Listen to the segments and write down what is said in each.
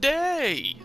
day!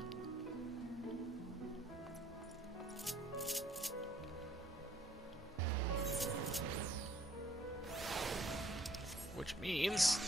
Which means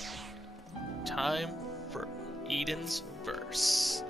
time for Eden's verse.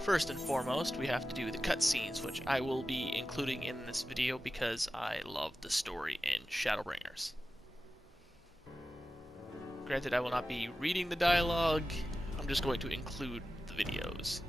First and foremost, we have to do the cutscenes, which I will be including in this video because I love the story in Shadowbringers. Granted, I will not be reading the dialogue, I'm just going to include videos.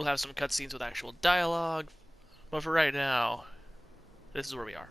We'll have some cutscenes with actual dialogue, but for right now, this is where we are.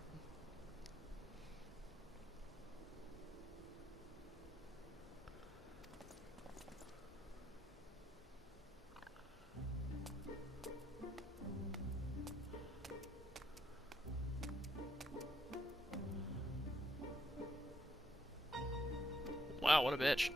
Wow, what a bitch.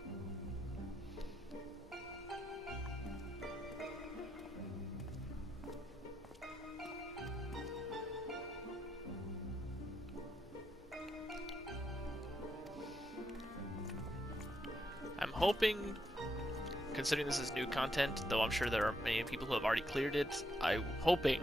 Hoping, considering this is new content, though I'm sure there are many people who have already cleared it, I'm hoping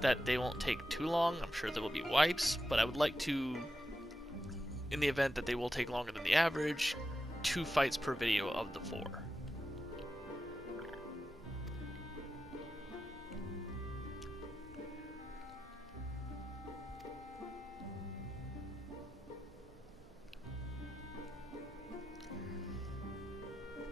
that they won't take too long. I'm sure there will be wipes, but I would like to, in the event that they will take longer than the average, two fights per video of the four.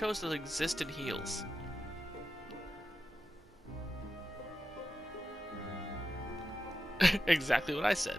The chose to exist in heels. exactly what I said.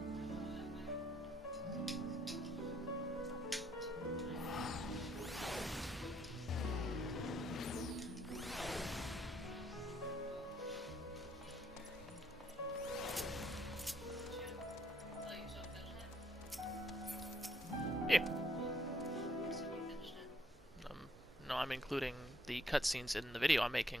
I'm including the cutscenes in the video I'm making.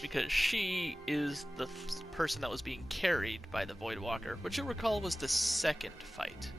Because she is the person that was being carried by the Voidwalker, which you'll recall was the second fight.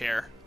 Chair.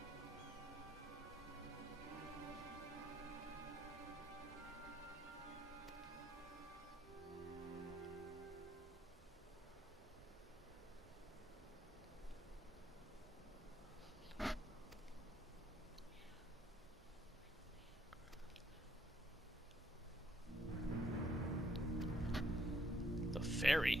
Fairy.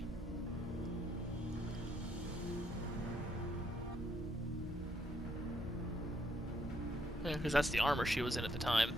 Eh, because that's the armor she was in at the time.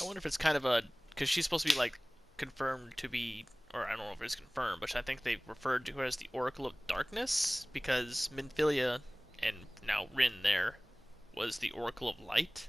I wonder if it's kind of a because she's supposed to be like confirmed to be, or I don't know if it's confirmed, but I think they referred to her as the Oracle of Darkness because Minfilia and now Ryne there was the Oracle of Light.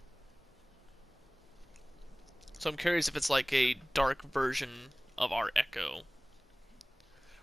So I'm curious if it's like a dark version of our Echo.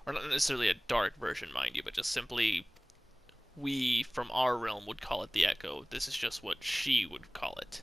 Or not necessarily a dark version, mind you, but just simply we from our realm would call it the Echo. This is just what she would call it.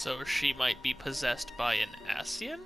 So she might be possessed by an Ascian?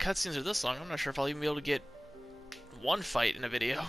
Cutscenes are this long, I'm not sure if I'll even be able to get one fight in a video.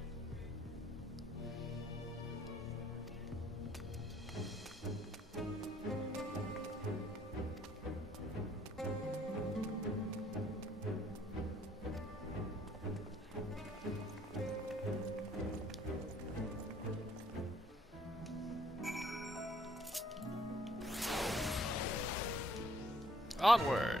Onward!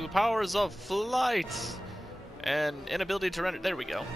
The powers of flight! And inability to render. There we go.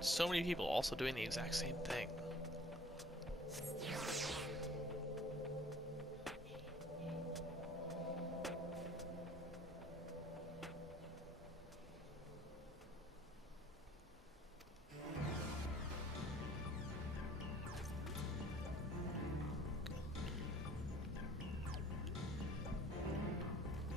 So many people also doing the exact same thing.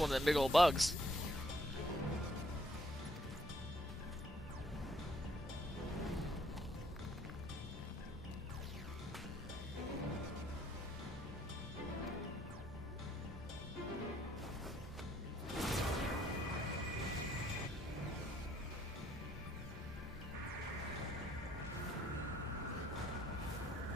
One of them big old bugs.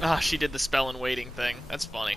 ah, she did the spell and waiting thing. That's funny.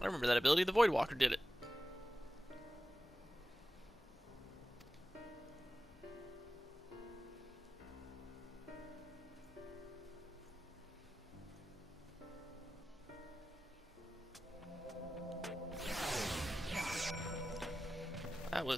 I remember that ability. The Voidwalker did it.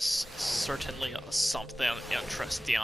Was certainly something interesting.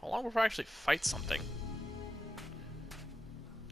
How long before I actually fight something?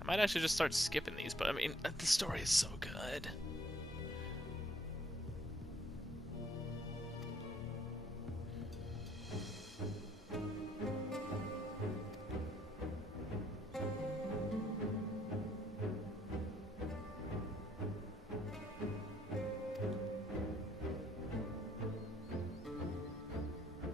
I might actually just start skipping these, but I mean, uh, the story is so good.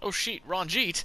Oh shit, Ranjit!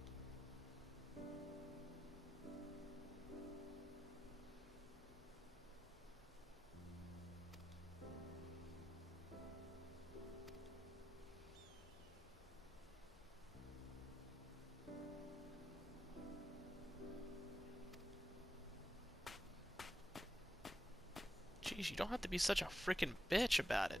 Jeez, you don't have to be such a freaking bitch about it.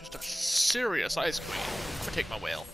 Just a serious ice queen. I'm gonna take my whale.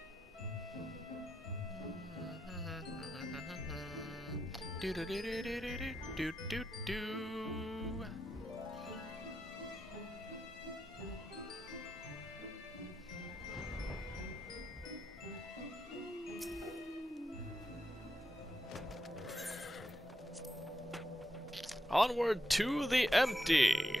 Empty.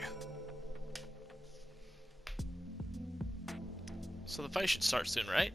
So the fight should start soon, right?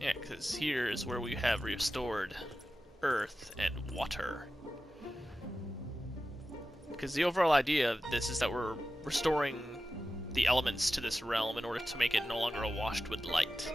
Yeah, because here is where we have restored earth and water. Because the overall idea of this is that we're restoring the elements to this realm in order to make it no longer awashed with light.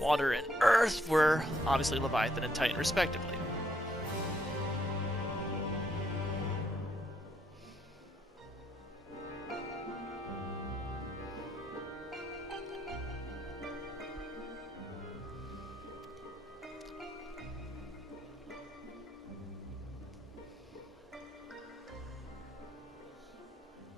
Water and earth were obviously Leviathan and Titan respectively.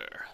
Eater.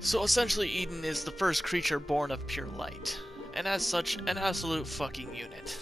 So essentially, Eden is the first creature born of pure light, and as such, an absolute fucking unit.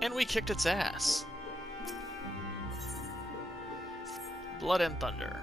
And we kicked its ass. Blood and Thunder.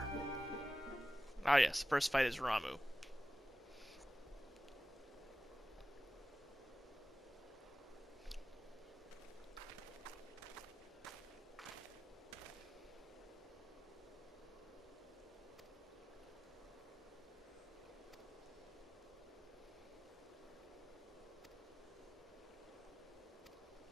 Ah yes, first fight is Ramuh.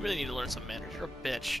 Really need to learn some manners. You're a bitch.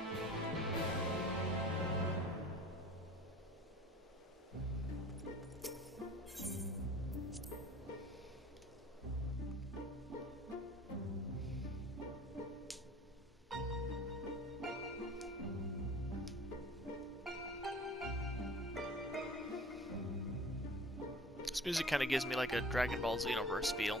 Music kind of gives me like a Dragon Ball Xenoverse feel.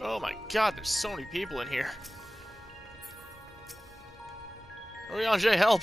Oh my god, there's so many people in here. Oriange, help!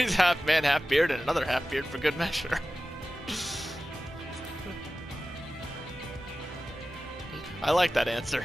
He's half man, half beard, and another half beard for good measure. I like that answer.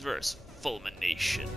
Vs. Fulmination,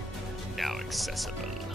now accessible.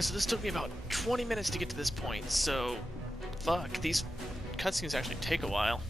Yeah, so this took me about 20 minutes to get to this point, so fuck, these cutscenes actually take a while.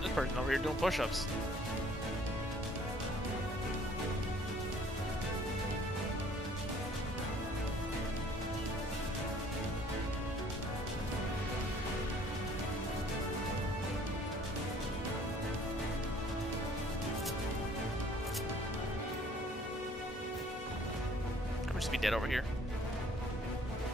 This person over here doing push-ups.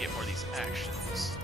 Get more of these actions.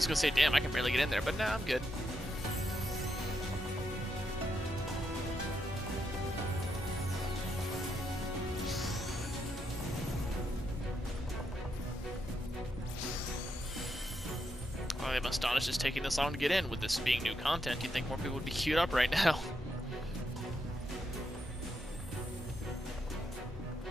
Was gonna say, damn, I can barely get in there, but nah, I'm good. I am astonished it's taking this long to get in. With this being new content, you'd think more people would be queued up right now.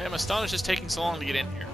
I am astonished it's taking so long to get in here.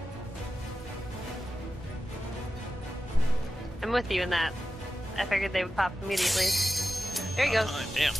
I'm with you in that. I figured they would pop immediately. There he goes. Uh, damn.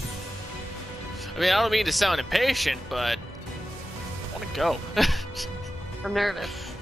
I mean, I don't mean to sound impatient, but I want to go. I'm nervous.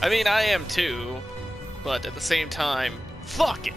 I mean, I am too, but at the same time, fuck it.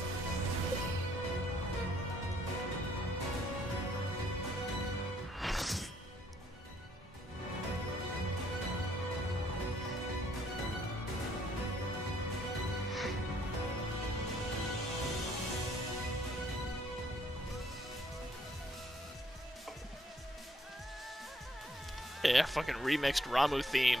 Fucking remixed Ramuh theme.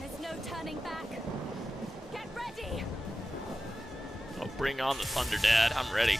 There's no turning back. Get ready. Oh, bring on the thunder, Dad. I'm ready.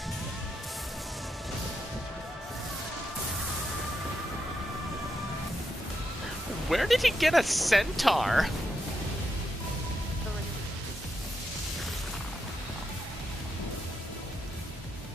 Where did he get a centaur?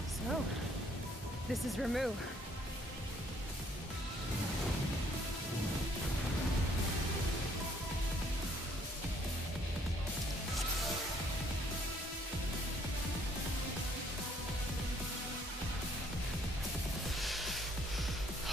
So, this is Ramuh.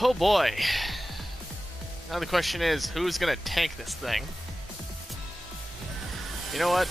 Oh boy. Now the question is, who's gonna tank this thing? You know what?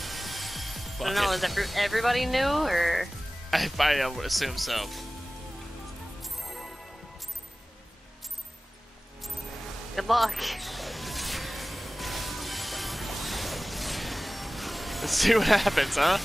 I don't know, it. is every, everybody new or? I, I assume so. Good luck. Let's see what happens, huh?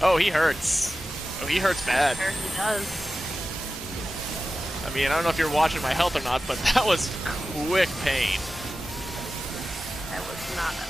Oh, he hurts. Oh, he hurts bad. Sure he does. I mean, I don't know if you're watching my health or not, but that was quick pain. That was not a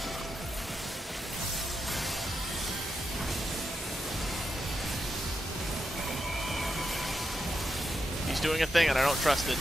He's doing a thing, and I don't trust it.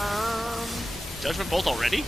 Um. Judgment Bolt already?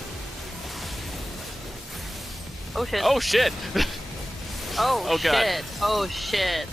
Oh shit. Oh shit! Oh, oh, God. shit. Oh shit.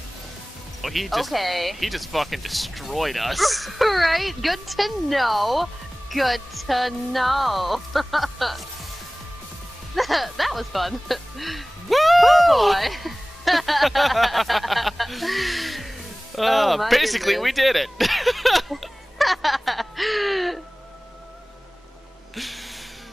oh, he just Okay. he just fucking destroyed us. right? Good to know. Good to know. that was fun. Woo! Boy. Uh, my basically, goodness. we did it.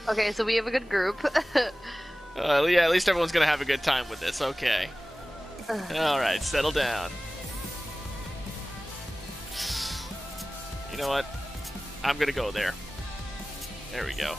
okay, so we have a good group. Uh, yeah, at least everyone's gonna have a good time with this. Okay. All right, settle down. You know what? I'm gonna go there. There we go.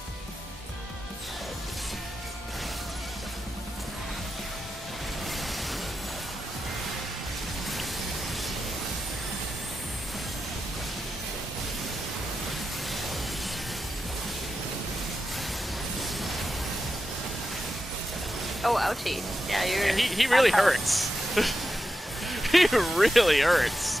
Oh, ouchie. Yeah, you're. Yeah, he, he really hurts. he really hurts.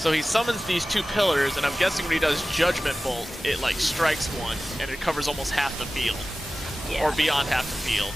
So he summons these two pillars, and I'm guessing when he does Judgment Bolt, it like strikes one, and it covers almost half the field, Yeah. or beyond half the field.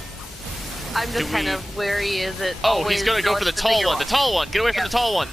I'm just do kind we- of wary. Is it? Oh, he's gonna go for the tall one. The tall one. Get away from Yeah. the tall one.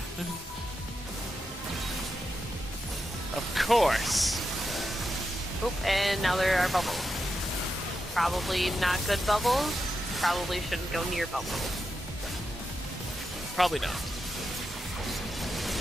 of course. Oop, and now there are bubbles. Probably not good bubbles. Probably shouldn't go near bubbles. Probably not.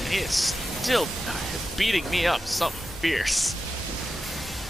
And he is still beating me up something fierce.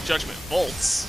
Judgment bolts.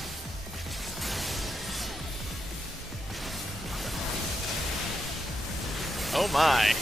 Oh my.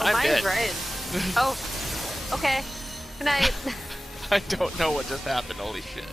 Oh, I'm dead. right. oh, okay. Good night. I don't know what just happened. Holy shit.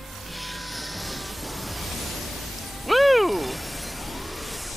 Woo!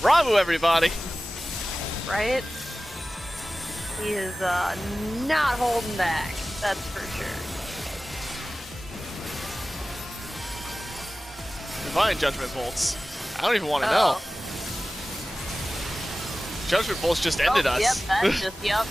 Bravo, everybody! right? He is uh, not holding back. That's for sure. Divine Judgment Bolts. I don't even want to Oh. know. Judgment Bolts just ended oh, us. Yep, that's just yep.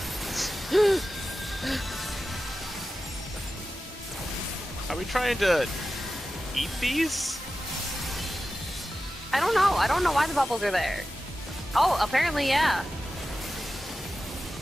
Are we trying to eat these? I don't know. I don't know why the bubbles are there. Oh, apparently, yeah.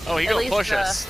Oh, he At gonna push uh, us.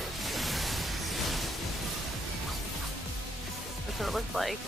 That's what it looks like.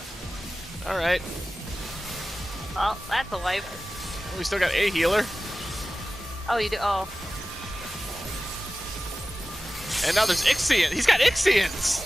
All right. Well, that's a life. We still got a healer, Oh, you do. Oh, and now there's Ixion. He's got Ixions.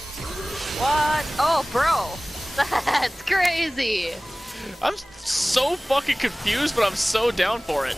what? Oh, bro, that's crazy. I'm so fucking confused, but I'm so down for it.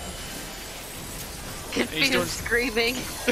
Confused, doing- screaming.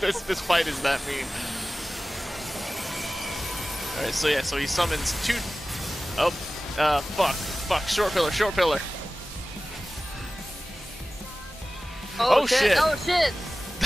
this this fight is that mean. All right, so yeah, so he summons two. Oh, uh, fuck, fuck, short pillar, short pillar. Oh, shit. Oh shit!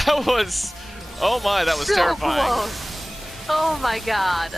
That was, oh my, that was so terrifying. close. Oh my god.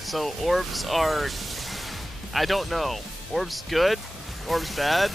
So orbs are, I don't know. Orbs good, orbs bad.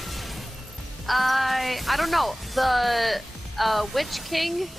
I I don't know. The uh, Witch King,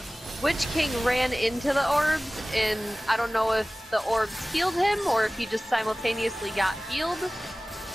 Witch King ran into the orbs, and I don't know if the orbs healed him or if he just simultaneously got healed.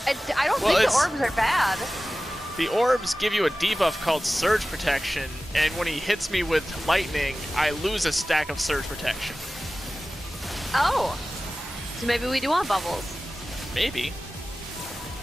I, I don't Well, think the orbs are bad. The orbs give you a debuff called Surge Protection, and when he hits me with lightning, I lose a stack of Surge Protection. Oh, so maybe we do want bubbles. Maybe.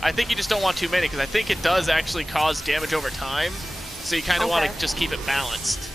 I think you just don't want too many, because I think it does actually cause damage over time, so you kind of want to just keep it balanced.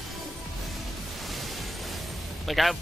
Like, I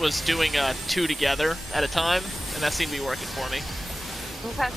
was doing uh, two together at a time, and that seemed to be working for me. Okay.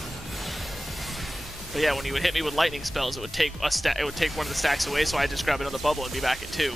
But yeah, when he would hit me with lightning spells, it would take a sta- it would take one of the stacks away, so I just grab another bubble and be back at two.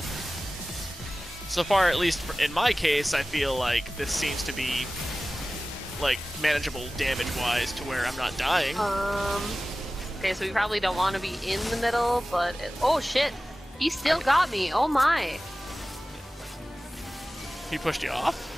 so far, at least in my case, I feel like this seems to be like manageable damage-wise to where I'm not dying. Um. Okay, so we probably don't want to be in the middle, but it, oh shit, he still got me. Oh my. He pushed you off.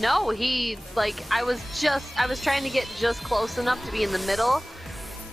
No, he like I was just I was trying to get just close enough to be in the middle,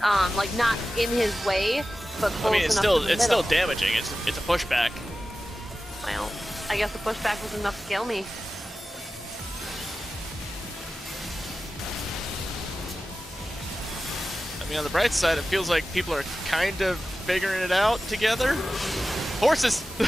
um, like not in his way, but close I mean, it's enough still it's still damaging. It's it's a pushback. Well, I guess the pushback was enough to kill me. I mean, on the bright side, it feels like people are kind of figuring it out together. Horses.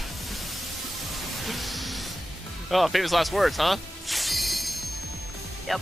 oh, famous last words, huh? Yep.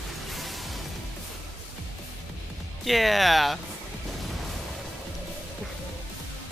Yeah.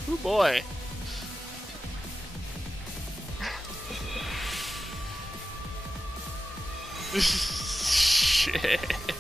Oh boy. Shit.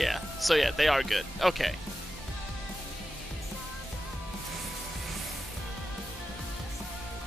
Yeah. So yeah, they are good. Okay.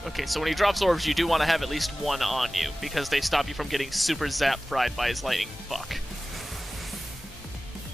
Okay, so when he drops orbs, you do want to have at least one on you, because they stop you from getting super zap fried by his lightning fuck.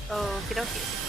Okie oh, dokie.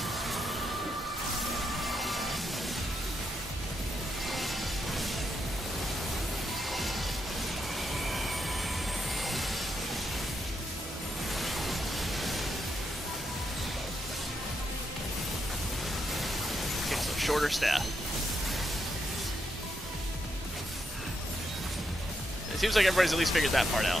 Seems like everybody's at least figured that part out.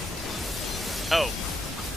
Oh.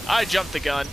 I jumped the gun.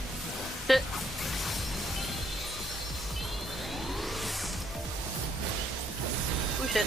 Oh shit.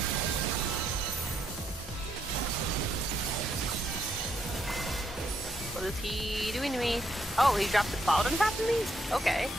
What is he doing to me? Oh, he dropped the cloud on top of me? Okay.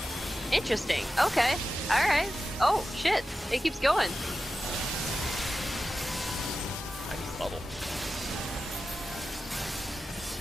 Interesting. Okay. Alright. Oh, shit. It keeps going.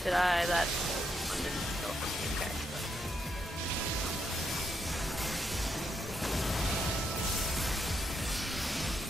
Did I? That one didn't go for me. Okay.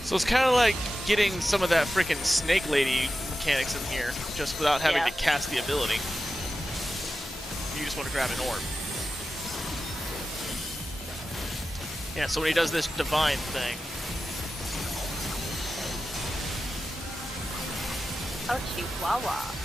So it's kind of like getting some of that freaking snake lady mechanics in here, just without having Yeah. to cast the ability. You just want to grab an orb. Yeah, so when he does this divine thing, Oh, Chihuahua.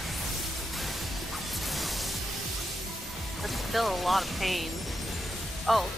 That's still a lot of pain. Oh.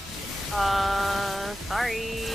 Uh, sorry.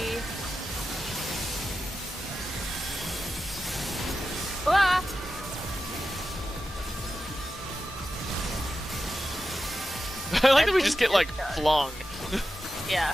Ah! I like that we just get like does. flung. Yeah.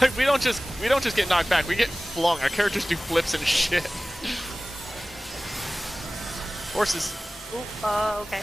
we don't just we don't just get knocked back. We get flung. Our characters do flips and shit. Horses. Ooh, uh, okay.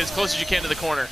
Get as close as you can to the corner.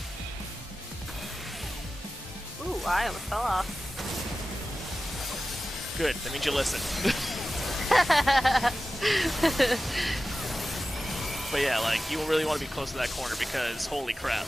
Ooh, I almost fell off. Good. That means you listen. But yeah, like, you really want to be close to that corner because, holy crap.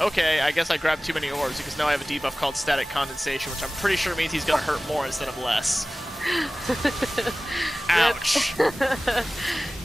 Okay, I guess I grabbed too many orbs because now I have a debuff called Static Condensation, which I'm pretty sure means he's gonna hurt more instead of less. Ouch!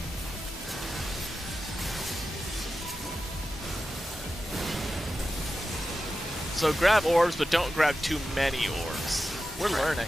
so grab orbs, but don't grab too many orbs. We're learning.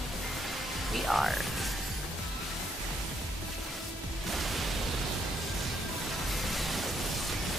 we are.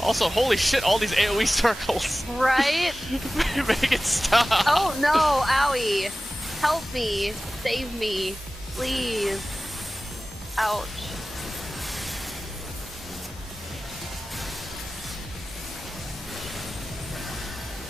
Also, holy shit, all these AoE circles. Right? Make it stop. Oh no, owie. Help me. Save me. Please. Ouch.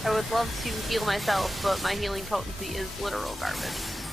I would love to heal myself, but my healing potency is literal garbage.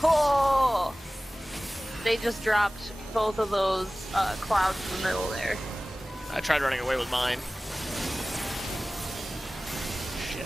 Oh! They just dropped both of those uh, clouds in the middle there. I tried running away with mine. Shit.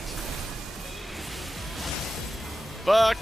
Fuck.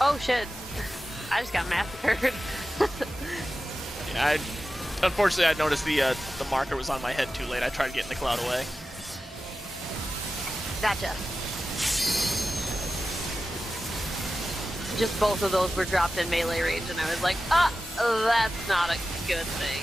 Oh shit. I just got massacred. Yeah, I, unfortunately, I noticed the uh, the marker was on my head too late. I tried getting the cloud away. Gotcha. Just both of those were dropped in melee range, and I was like, ah, that's not a good thing.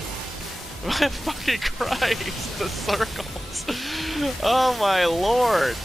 My fucking Christ, the circles. Oh my lord.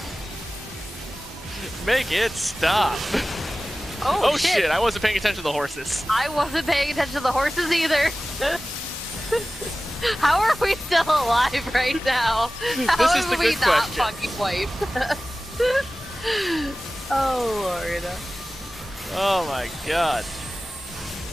Make it stop. Oh, Oh, shit. I wasn't paying attention to the horses. I wasn't paying attention to the horses either. How are we still alive right now? How This is the we good not question. fucking wiped? oh lord. Oh my god.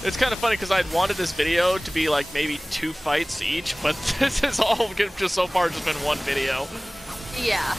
It's kind of funny because I'd wanted this video to be like maybe two fights each, but this is all just so far just been one video. Yeah.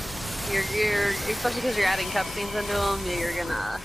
You're, you're especially because you're adding cutscenes into them. You're gonna.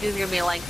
These are gonna be a length.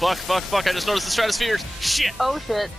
Fuck, fuck, fuck, I just noticed the Stratospear. Shit! Oh shit.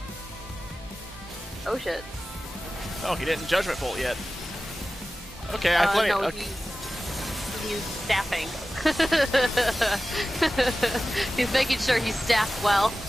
Oh shit. Oh, he didn't Judgment Bolt yet. Okay, I Uh, plenty. no, okay. he's, he's staffing. he's making sure he's staffed well.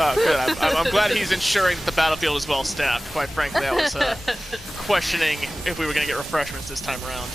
Oh, good. I'm, I'm, I'm glad he's ensuring that the battlefield is well staffed. Quite frankly, I was uh, questioning if we were going to get refreshments this time around.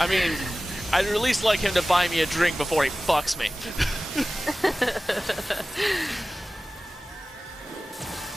I mean, I'd at least like him to buy me a drink before he fucks me.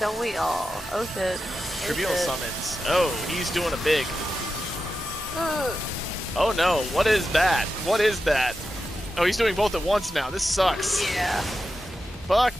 Don't we all? Oh shit. Tribunal summons. Oh, he's doing a big. Oh no, what is that? What is that? Oh, he's doing both at once now. This sucks. Yeah. Fuck.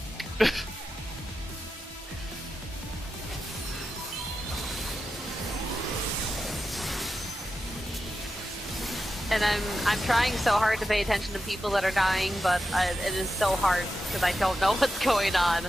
And I'm I'm trying so hard to pay attention to people that are dying, but I, it is so hard because I don't know what's going on.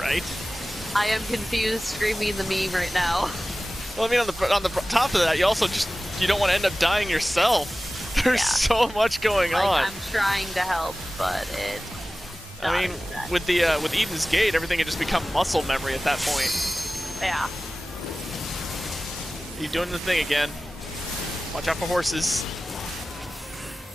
right? I am confused, screaming the meme right now. Well, I mean, on the on the top of that, you also just you don't want to end up dying yourself. There's Yeah. so much going Like on. I'm trying to help, but it. I mean, with the uh, with Eden's Gate, everything had just become muscle memory at that point. yeah. You doing the thing again. Watch out for horses.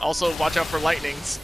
Also, watch out for lightnings.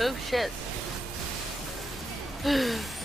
Oh shit.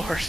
lord.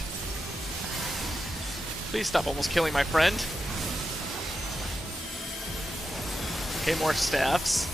Please stop almost killing my friend. Okay, more staffs.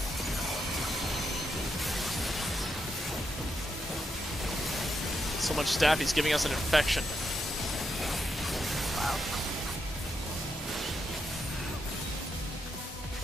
So much staff, he's giving us an infection.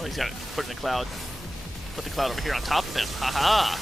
Oh, he's got it put in the cloud. Put the cloud over here on top of him. Haha!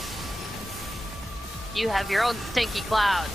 You have your own stinky cloud.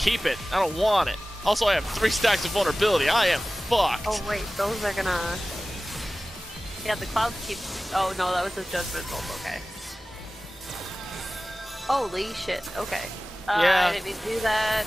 Keep it. I don't want it. Also, I have three stacks of vulnerability. I am fucked. Oh wait, those are gonna. Yeah, the clouds keep. Oh no, that was his judgment bolt. Okay. Holy shit. Okay. Uh, Yeah. I didn't mean to do that.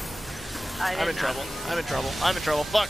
I I'm in trouble. I'm in trouble. I'm in trouble. Fuck.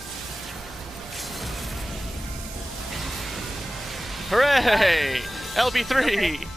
Hooray! LB3!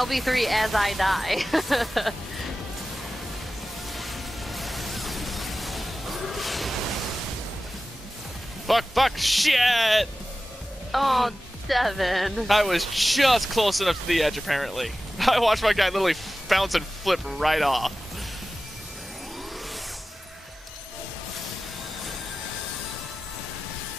LB3 as I die. Fuck, fuck, shit! oh, Devin. I was just close enough to the edge, apparently. I watched my guy literally bounce and flip right off.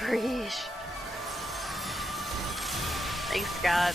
Preach. Thanks, God.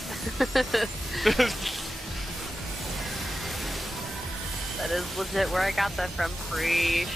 That is legit where I got that from. Free.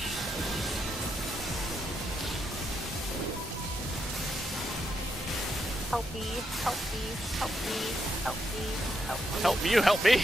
Help me, help me, help me, help me, help me. Help you, help me.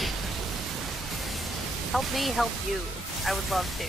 Help me help you. I would love to.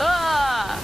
Ah!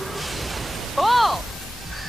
Oh!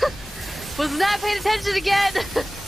Was not paying attention again!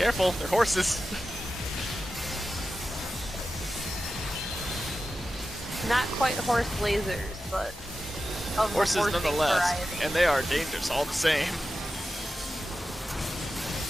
Careful, they're horses. not quite horse lasers, but Horses nonetheless, variety. and they are dangerous all the same.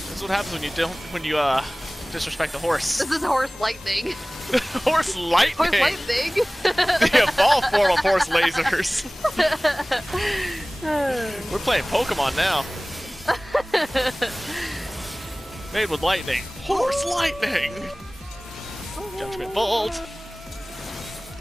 That's what happens when you don't when you uh disrespect the horse. This is horse lightning. horse lightning. Horse lightning. the evolved form of horse lasers. We're playing Pokemon now. Made with lightning. Horse lightning. Judgment bolt.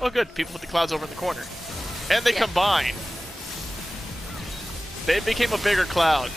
Oh, good. People put the clouds over in the corner, and they Yeah. combine. They became a bigger cloud,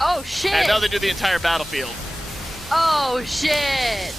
oh shit! and now they do the entire battlefield. oh shit!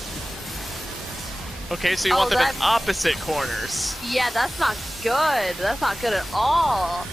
Okay, so you Oh, want them in that- opposite corners. Yeah, that's not good. That's not good at all.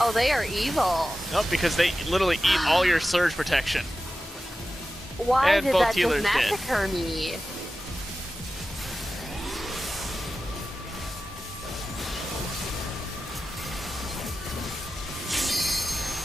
Oh, they are evil. Nope, because they literally eat all your surge protection. Why And did that just massacre me?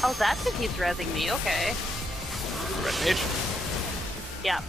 Oh, that's who keeps rezzing me. Okay. Red mage. Yeah.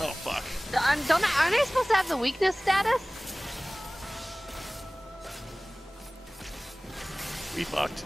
Oh fuck. Um, don't I, aren't I supposed to have the weakness status? We fucked.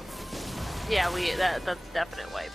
Yeah, we that that's definite wipe.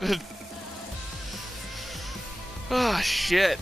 Oh shit.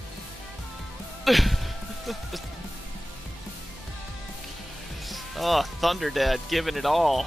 oh, Thunder Dad giving it all.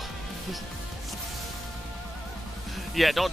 yeah, don't.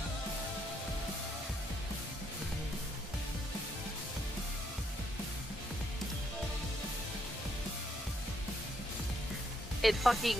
It fucking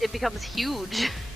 it becomes huge.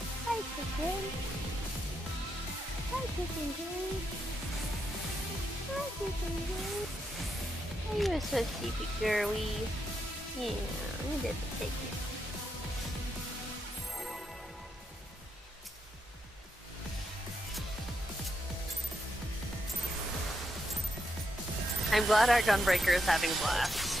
I'm glad our gunbreaker is having a blast.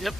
Yep.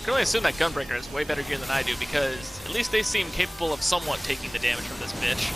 I can only assume that Gunbreaker has way better gear than I do because at least they seem capable of somewhat taking the damage from this bitch.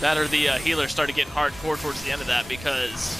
That or the uh, healer started getting hardcore towards the end of that because.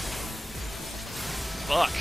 Fuck.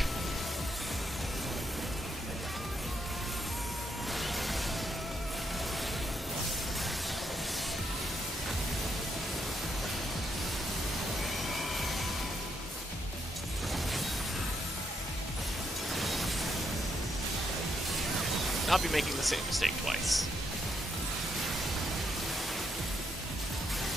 Making the same mistake twice.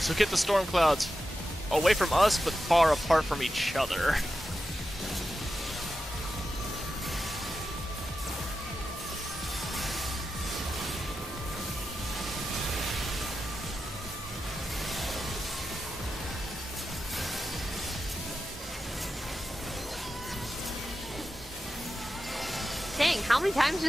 So get the storm clouds away from us, but far apart from each other.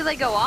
they go off?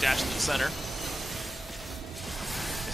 Dash to the center.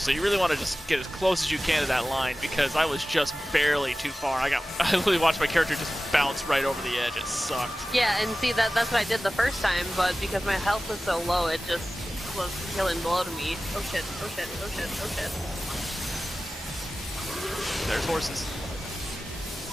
So you really want to just get as close as you can to that line because I was just barely too far. I got I literally watched my character just bounce right over the edge. It sucked. Yeah, and see that that's what I did the first time, but because my health was so low, it just was killing below to me. Oh shit! Oh shit! Oh shit! Oh shit! There's horses.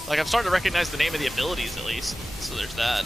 Like I'm starting to recognize the name of the abilities at least. So there's that.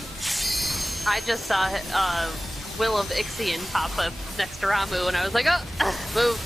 I just saw uh, Will of Ixion pop up next to Ramuh, and I was like, oh, move.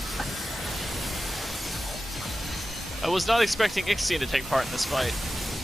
I was not expecting Ixion to take part in this fight.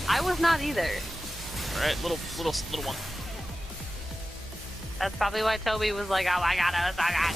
I was not either. All right, little little little one. That's probably why Toby was like, oh my god, oh my god.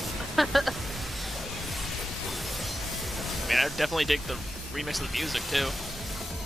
I mean, I definitely dig the remix of the music too.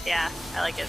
yeah, I like it.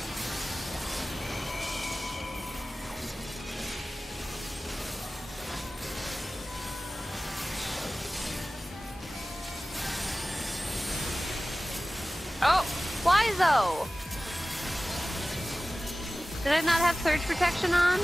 Though? Did I not have surge protection on?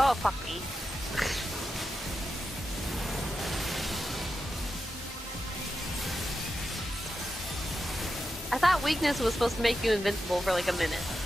Oh, fuck me. I thought weakness was supposed to make you invincible for like a minute.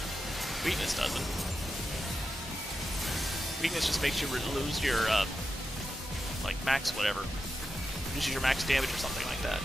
Weakness doesn't. Weakness just makes you lose your, uh, like, max whatever. Reduces your max damage or something like that.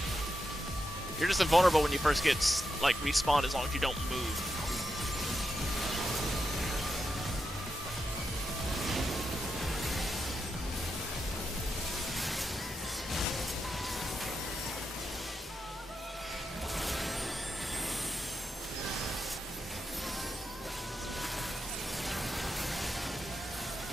You're just invulnerable when you first get, like, respawned as long as you don't move.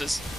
Horses.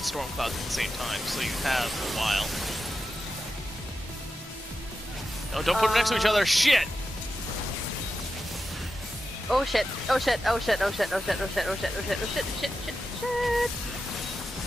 The storm clouds at the same time, so you have a while. No, don't put them next to each other. Shit! Oh shit, oh shit, oh shit, oh shit, oh shit, oh shit, oh shit, oh shit, oh shit, shit, shit, shit.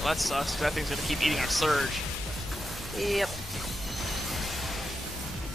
Well, that sucks. 'cause That thing's gonna keep eating our surge. Yep.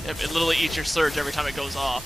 Yep, it literally eats your surge every time it goes off.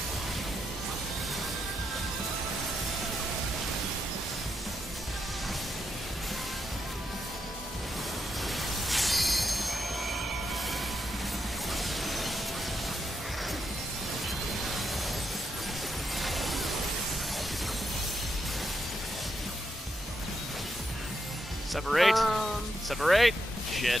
Separate. Um, Separate. Shit.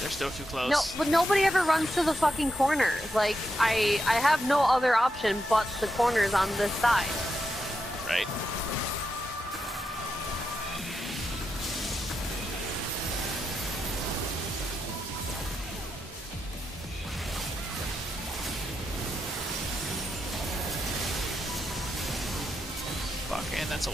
They're still too close. no, but nobody ever runs to the fucking corner. Like I, I have no other option but the corners on this side. Right.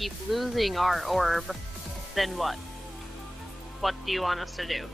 Keep losing our orb, then what? What do you want us to do?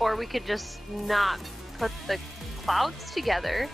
Or we could just not put the clouds together.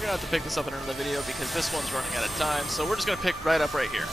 We're gonna have to pick this up in another video because this one's running out of time, so we're just gonna pick right up right here.